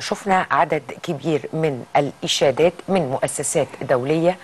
شفنا عدد كبير من الإشادات من مؤسسات دولية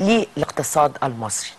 للاقتصاد المصري.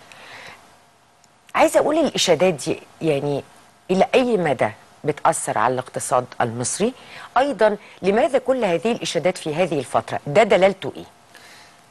عايزة أقول الإشادات دي يعني إلى أي مدى بتأثر على الاقتصاد المصري؟ أيضا لماذا كل هذه الإشادات في هذه الفترة؟ ده دلالته إيه؟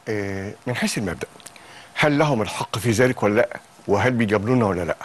آه، من حيث المبدأ هل لهم الحق في ذلك ولا لأ؟ وهل بيجاملونا ولا لأ؟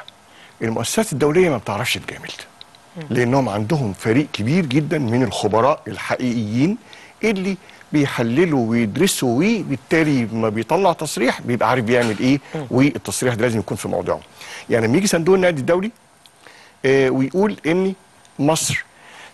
المؤسسات الدولية ما بتعرفش تجامل. لانهم عندهم فريق كبير جدا من الخبراء الحقيقيين اللي بيحللوا ويدرسوا وبالتالي لما بيطلع تصريح بيبقى عارف بيعمل إيه والتصريح ده لازم يكون في موضوعه يعني لما يجي صندوق النقد الدولي آه، ويقول إن مصر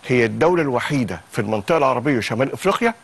هي الدولة الوحيدة في المنطقة العربية وشمال إفريقيا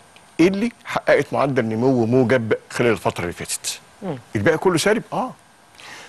اللي حققت معدل نمو موجب خلال الفترة اللي فاتت. الباقي كله سالب؟ آه.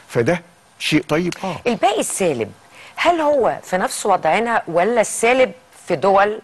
فده شيء طيب؟ آه. الباقي السالب هل هو في نفس وضعنا ولا السالب في دول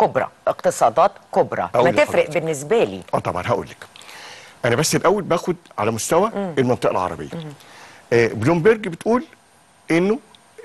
كبرى اقتصادات كبرى ما تفرق. بالنسبة لي آه طبعا هقول لك. أنا بس الأول باخد على مستوى المنطقة العربية. آه بلومبرج بتقول إنه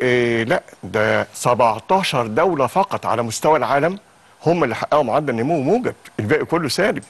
آه لا ده 17 دولة فقط على مستوى العالم هم اللي حققوا معدل نمو موجب، الباقي كله سالب.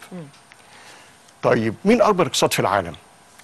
طيب مين أكبر اقتصاد في العالم؟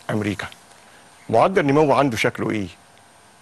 أمريكا. معدل نمو عنده شكله إيه؟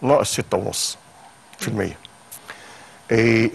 ناقص 6.5 في المية. إيه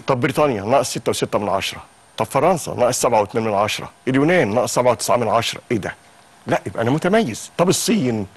طب بريطانيا ناقص 6.6 من عشرة. طب فرنسا ناقص 7.2 من عشرة. اليونان ناقص 7.9 من عشرة. إيه ده؟ لا يبقى أنا متميز. طب الصين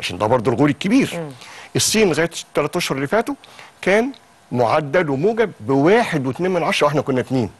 عشان ده برضه الغول الكبير. الصين لغاية الثلاث أشهر اللي فاتوا كان معدله موجب بواحد واتنين من عشرة وإحنا كنا اتنين.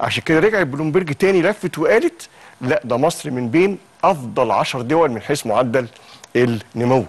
عشان كده رجعت بلومبرج تاني لفت وقالت لا ده مصر من بين أفضل عشر دول من حيث معدل النمو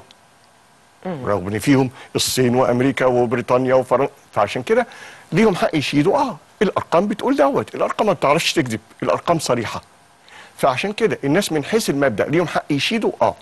رغم إن فيهم الصين وأمريكا وبريطانيا وفرنسا فعشان كده ليهم حق يشيدوا. آه الأرقام بتقول دوت. الأرقام ما بتعرفش تكذب. الأرقام صريحة. فعشان كده الناس من حيث المبدأ ليهم حق يشيدوا. آه.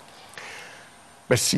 بس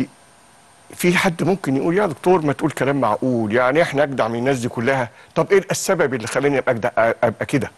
في حد ممكن يقول يا دكتور ما تقول كلام معقول. يعني إحنا أجدع من الناس دي كلها. طب إيه السبب اللي خلاني أبقى اجدع أبقى كده؟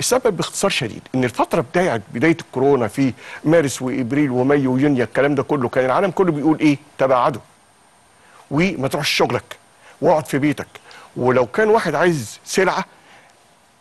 السبب باختصار شديد إن الفترة بتاعت بداية الكورونا في مارس وإبريل ومايو ويونيو الكلام ده كله كان العالم كله بيقول إيه؟ تباعدوا. وما تروحش شغلك واقعد في بيتك. ولو كان واحد عايز سلعة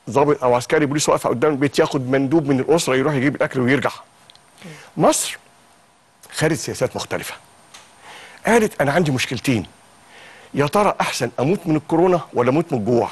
ضابط أو عسكري بوليس واقف قدام البيت ياخد مندوب من الأسرة يروح يجيب الأكل ويرجع. مصر خدت سياسات مختلفة. قالت أنا عندي مشكلتين. يا ترى أحسن أموت من الكورونا ولا أموت من الجوع؟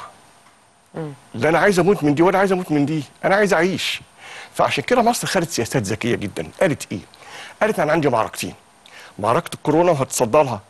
لا أنا عايز أموت من دي ولا عايز أموت من دي. أنا عايز أعيش. فعشان كده مصر خدت سياسات ذكية جدا. قالت إيه؟ قالت أنا عندي معركتين. معركة الكورونا وهتصدى لها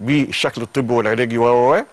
بالشكل الطبي والعلاجي و و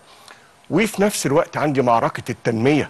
وفي نفس الوقت عندي معركة التنمية.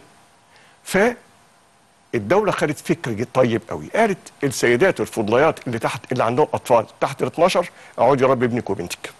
فالدولة خدت فكر طيب قوي. قالت السيدات والفضليات اللي تحت اللي عندهم أطفال تحت ال 12 اقعدي ربي ابنك وبنتك.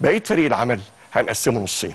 بقيه فريق العمل هنقسمه نصين.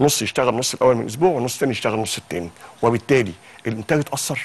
نص يشتغل نص الأول من أسبوع ونص تاني يشتغل نص التاني. وبالتالي الإنتاج اتأثر.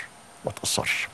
ما تأثرش.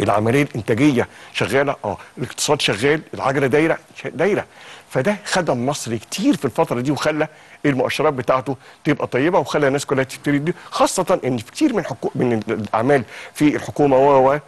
العملية الإنتاجية شغالة آه الاقتصاد شغال العجلة دايرة دايرة. فده خدم مصر كتير في الفترة دي وخلى المؤشرات بتاعته تبقى طيبة وخلى الناس كلها تشتري دي خاصة إن في كتير من حقوق من الأعمال في الحكومة و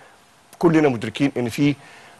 كلنا مدركين إن في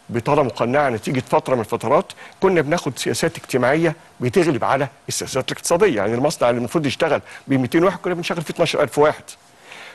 بطالة مقنعة نتيجة فترة من الفترات كنا بناخد سياسات اجتماعية بتغلب على السياسات الاقتصادية. يعني المصنع اللي المفروض يشتغل ب 200 واحد كنا بنشغل فيه 12000 واحد.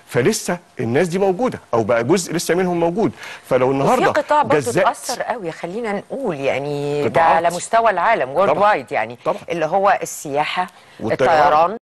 فلسه الناس دي موجودة أو بقى جزء لسه منهم موجود فلو النهارده قطاع برضه اتأثر قوي خلينا نقول يعني ده. على مستوى العالم وورلد. وايد يعني طبعاً. اللي هو السياحة والطيران. الطيران